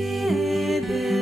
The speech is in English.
baby.